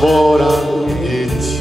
无人的情，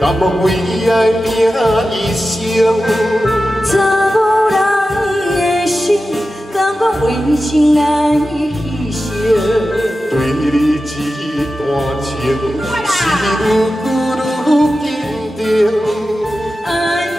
甘为爱拼一生。查某人的心，甘愿为情来牺牲。对你一段情，是愈久愈坚定。爱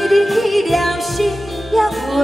你去了心，也袂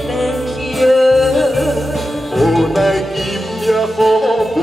变形。无奈今夜雨袂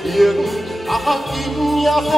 停，啊今夜风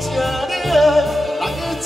正凉，咱的情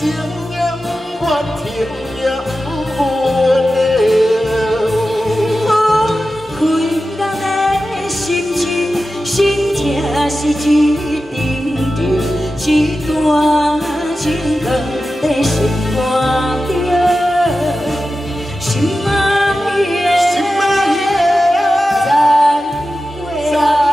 也不愿停，也不愿放开人的心情，心痛是一阵阵，一段情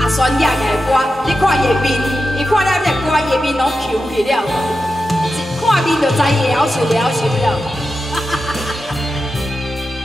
啊，选野个歌，你看伊的面，伊看了这歌，伊的面拢 Q 去了，看面就知伊了手了手了。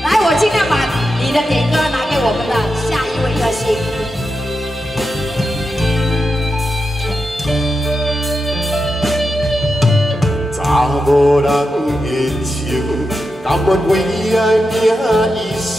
来，我尽量把你的点歌拿给我们的下一位歌星。查某人的情，甘为爱拼一生。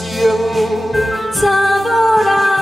查某人的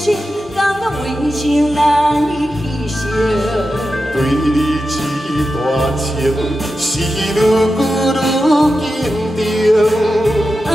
心，甘为情来牺牲。对你一段情，是愈久愈坚定。爱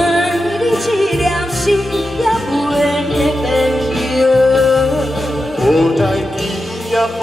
你一粒心，也袂变形。无奈今夜雨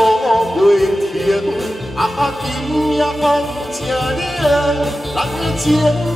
袂停，啊今夜风正凉，咱的情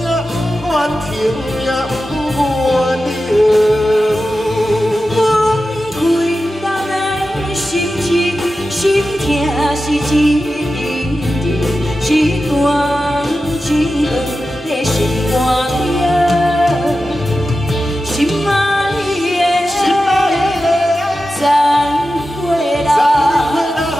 也不愿停，也不愿停。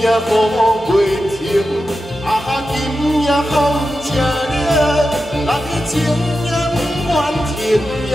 夜雨袂停，啊今夜风正冷，咱的情也不愿停，呀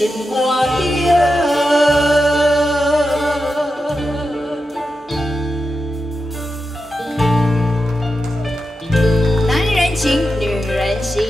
男人情，女人心。